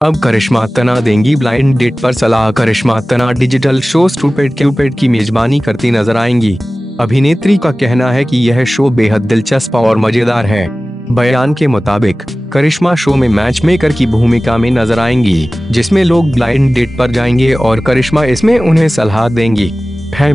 अब करिश्मा तना देंगी ब्लाइंड डेट पर सलाह। करिश्मा तना डिजिटल शो स्टूपेड क्यूपेड की मेजबानी करती नज़र आएँगी। अभिनेत्री का कहना है कि यह शो बेहद दिलचस्प और मज़ेदार है। बयान के मुताबिक, करिश्मा शो में मैच मेकर की भूमिका में नज़र आएँगी, जिसमें लोग ब्लाइंड डेट पर जाएँगे और करिश्मा इसमें उन्हें सलाह देंगी।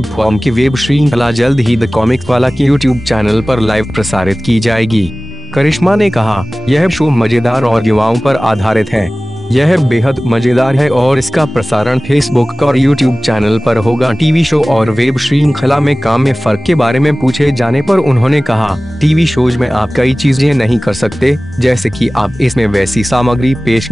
फॉर्म की वेब श्रृंखला जल्द ही द कॉमिक्स वाला के यूट्यूब चैनल पर लाइव प्रसारित की जाएगी। करिश्मा ने कहा, यह शो मज़ेदार और युवाओं पर आधारित है। यह बेहद मज़ेदार है और इसका प्रसारण फेसबुक और यूट्यूब चैनल पर होगा। टीवी शो और वेब श्रृंखला में काम में फ़र्क के बारे में पूछे जाने पर उन्होंने कहा टीवी शोज़ में आप कई चीज़ें नहीं कर सकते, जैसे कि आप इसमें वैसी सामग्री पेश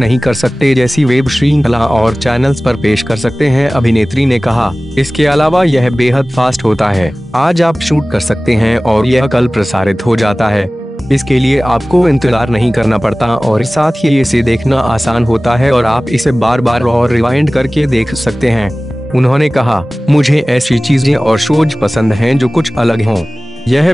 नहीं कर सकते, जैसी वेब श्रृंखला और चैनल्स पर पेश कर सकते हैं, अभिनेत्री ने कहा। इसके अलावा यह बेहद फास्ट होता है। आज आप शूट कर सकते हैं और यह कल प्रसारित हो जाता है। इसके लिए आपको इंतज़ार नहीं करना पड़ता और साथ ही इसे देखना आसान होता है और आप इसे बार बार और रिवाइंड करके देख सकते हैं। उन्होंने कहा, मुझे ऐसी चीज़ें और शोज़ पसंद हैं जो कुछ अलग हों। यह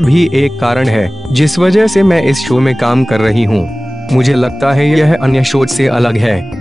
भी एक कारण है, जिस वजह से मैं इस शो में काम कर रही हूँ। मुझे लगता है यह अन्य शोज़ से अलग है।